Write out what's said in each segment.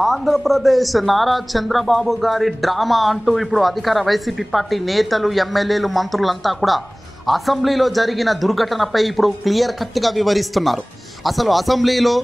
ఆంధ్రప్రదేశ్ నారా చంద్రబాబు గారి డ్రామా అంటూ ఇప్పుడు అధికార వైసీపీ పార్టీ నేతలు ఎమ్మెల్యేలు మంత్రులంతా కూడా అసెంబ్లీలో జరిగిన దుర్ఘటనపై ఇప్పుడు క్లియర్ కట్గా వివరిస్తున్నారు. అసలు అసెంబ్లీలో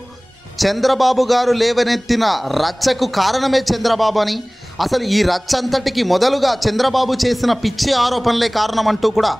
చంద్రబాబు గారు లేవనెత్తిన రచ్చకు కారణమే చంద్రబాబు అని అసలు ఈ రచ్చ అంతటికి మొదలుగా చంద్రబాబు చేసిన పిచ్చి ఆరోపణలే కారణం అంటూ కూడా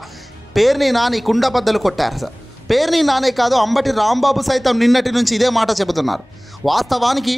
పేర్ని నాని కుండబద్దలు కొట్టారు సార్. పేర్ని నానే కాదు అంబటి రాంబాబు సైతం నిన్నటి నుంచి ఇదే మాట చెబుతున్నారు. వాస్తవానికి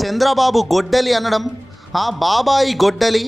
చంద్రబాబు గొడ్డలి అనడం ఆ బాబాయి గొడ్డలి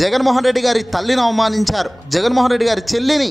జగన్మోహన్ రెడ్డి గారి తల్లిని అవమానించారు. జగన్మోహన్ రెడ్డి గారి చెల్లిని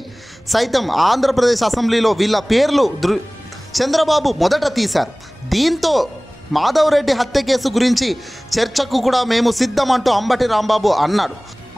సైతం ఆంధ్రప్రదేశ్ అసెంబ్లీలో వీళ్ళ పేర్లు దృ చంద్రబాబు మొదట తీశారు. దీంతో మాధవ్ రెడ్డి హత్య కేసు గురించి చర్చకు కూడా మేము సిద్ధం అంటూ అంబటి రాంబాబు అన్నాడు.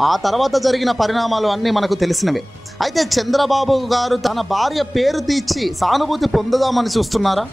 ఆ తర్వాత జరిగిన పరిణామాలు అన్నీ మనకు తెలిసినవే. అయితే చంద్రబాబు గారు తన భార్య పేరు తీర్చి సానుభూతి పొందుదామని చూస్తున్నారా?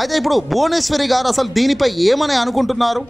అయితే ఇప్పుడు భువనేశ్వరి గారు అసలు దీనిపై ఏమని అనుకుంటున్నారు?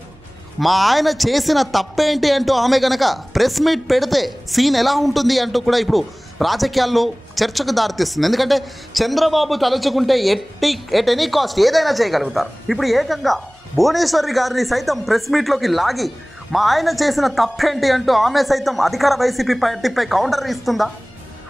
మా ఆయన చేసిన తప్పేంటి అంటూ ఆమె గనక ప్రెస్ మీట్ పెడితే సీన్ ఎలా ఉంటుంది అంటూ కూడా ఇప్పుడు రాజకీయాల్లో చర్చకు దారితీస్తుంది. ఎందుకంటే చంద్రబాబు తలుచుకుంటే ఎట్టి ఎట్ ఎనీ కాస్ట్ ఏదైనా చేయగలుగుతారు. ఇప్పుడు ఏకంగా భువనేశ్వరి గారిని సైతం ప్రెస్ మీట్లోకి లాగి మా ఆయన చేసిన తప్పేంటి అంటూ ఆమె సైతం అధికార వైసీపీ పార్టీపై కౌంటర్ ఇస్తుందా?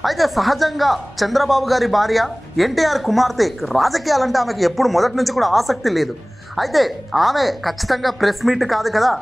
అయితే సహజంగా చంద్రబాబు గారి భార్య ఎన్టీఆర్ కుమార్తె రాజకీయాలంటే ఆమెకు ఎప్పుడు మొదటి నుంచి కూడా ఆసక్తి లేదు. అయితే ఆమె ఖచ్చితంగా ప్రెస్ మీట్ కాదు కదా.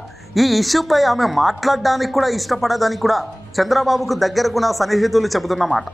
ఈ ఇష్యూపై ఆమె మాట్లాడడానికి కూడా ఇష్టపడదని కూడా చంద్రబాబుకు దగ్గరకున్న సన్నిహితులు చెబుతున్నమాట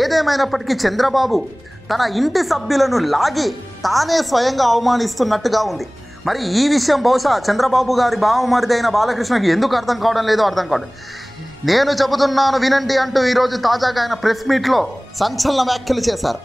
ఏదేమైనప్పటికీ చంద్రబాబు తన ఇంటి సభ్యులను లాగి తానే స్వయంగా అవమానిస్తున్నట్టుగా ఉంది. మరి ఈ విషయం బహుశా చంద్రబాబు గారి బావమరిది అయిన బాలకృష్ణకి ఎందుకు అర్థం కావడం లేదో అర్థం కావడం. నేను చెబుతున్నాను వినండి అంటూ ఈరోజు తాజాగా ఆయన ప్రెస్ మీట్లో సంచలన వ్యాఖ్యలు చేశారు.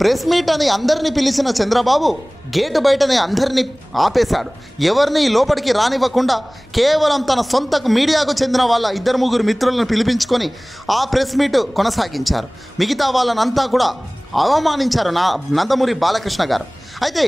ప్రెస్ మీట్ అని అందరినీ పిలిచిన చంద్రబాబు గేటు బయటనే అందరినీ ఆపేశాడు. ఎవరిని లోపలికి రానివ్వకుండా కేవలం తన సొంత మీడియాకు చెందిన వాళ్ళ ఇద్దరు ముగ్గురు మిత్రులను పిలిపించుకొని ఆ ప్రెస్ మీట్ కొనసాగించారు. మిగతా వాళ్ళనంతా కూడా అవమానించారు నా నందమూరి బాలకృష్ణ గారు. అయితే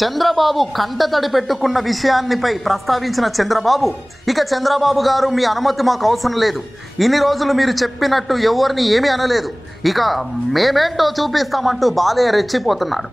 చంద్రబాబు కంటతడి పెట్టుకున్న విషయాన్నిపై ప్రస్తావించిన చంద్రబాబు ఇక చంద్రబాబు గారు మీ అనుమతి మాకు అవసరం లేదు. ఇన్ని రోజులు మీరు చెప్పినట్టు ఎవరిని ఏమీ అనలేదు. ఇక మేమేంటో చూపిస్తామంటూ బాలయ్య రెచ్చిపోతున్నాడు.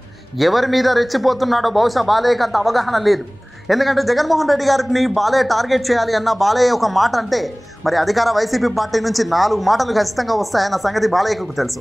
ఎవరి మీద రెచ్చిపోతున్నాడో బహుశా బాలయ్యకి అంత అవగాహన లేదు. ఎందుకంటే జగన్మోహన్ రెడ్డి గారిని బాలయ్య టార్గెట్ చేయాలి అన్న బాలయ్య ఒక మాట అంటే మరి అధికార వైసీపీ పార్టీ నుంచి నాలుగు మాటలు ఖచ్చితంగా వస్తాయన్న సంగతి బాలయ్యకు తెలుసు.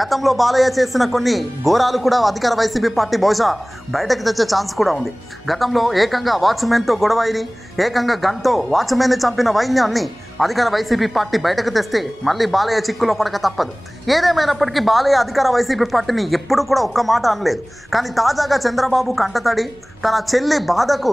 గతంలో బాలయ్య చేసిన కొన్ని ఘోరాలు కూడా అధికార వైసీపీ పార్టీ బహుశా బయటకు తెచ్చే ఛాన్స్ కూడా ఉంది. గతంలో ఏకంగా వాచ్మెన్తో గొడవ అయింది ఏకంగా గన్తో వాచ్మెన్ని చంపిన వైన్యాన్ని అధికార వైసీపీ పార్టీ బయటకు తెస్తే మళ్ళీ బాలయ్య చిక్కులో పడక తప్పదు. ఏదేమైనప్పటికీ బాలయ్య అధికార వైసీపీ పార్టీని ఎప్పుడు కూడా ఒక్క మాట అనలేదు. కానీ తాజాగా చంద్రబాబు కంటతడి తన చెల్లి బాధకు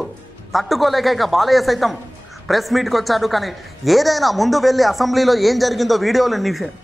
తట్టుకోలేక ఇక బాలయ్య సైతం ప్రెస్ మీట్కి వచ్చాడు కానీ ఏదైనా ముందు వెళ్ళి అసెంబ్లీలో ఏం జరిగిందో వీడియోలు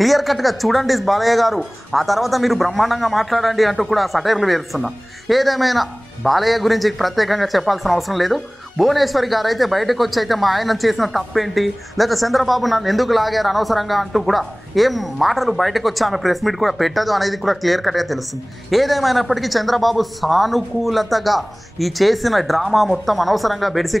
క్లియర్ కట్గా చూడండి బాలయ్య గారు. ఆ తర్వాత మీరు బ్రహ్మాండంగా మాట్లాడండి అంటూ కూడా సటైర్లు వేరుస్తున్నా. ఏదేమైనా బాలయ్య గురించి ప్రత్యేకంగా చెప్పాల్సిన అవసరం లేదు. భువనేశ్వరి గారు అయితే బయటకు వచ్చి అయితే మా ఆయన చేసిన తప్పేంటి? లేదా చంద్రబాబు నన్ను ఎందుకు లాగారు అనవసరంగా అంటూ కూడా ఏం మాటలు బయటకు వచ్చి ఆమె ప్రెస్ మీట్ కూడా పెట్టదు అనేది కూడా క్లియర్ కట్గా తెలుస్తుంది. ఏదేమైనప్పటికీ చంద్రబాబు సానుకూలతగా ఈ చేసిన డ్రామా మొత్తం అనవసరంగా బెడిసి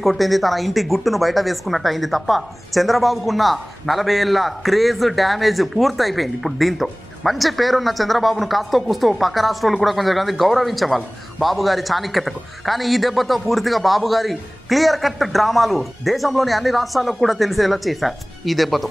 కొట్టింది తన ఇంటి గుట్టును బయట వేసుకున్నట్టు అయింది తప్ప చంద్రబాబుకున్న నలభై ఏళ్ళ క్రేజ్ డ్యామేజ్ పూర్తయిపోయింది ఇప్పుడు దీంతో. మంచి పేరున్న చంద్రబాబును కాస్తో కూస్తో పక్క రాష్ట్రాలు కూడా కొంచెం గౌరవించేవాళ్ళు బాబుగారి చాణిక్యతకు. చాణక్యతకు కానీ ఈ దెబ్బతో పూర్తిగా బాబుగారి క్లియర్ కట్ డ్రామాలు దేశంలోని అన్ని రాష్ట్రాలకు కూడా తెలిసేలా చేశారు ఈ దెబ్బతో.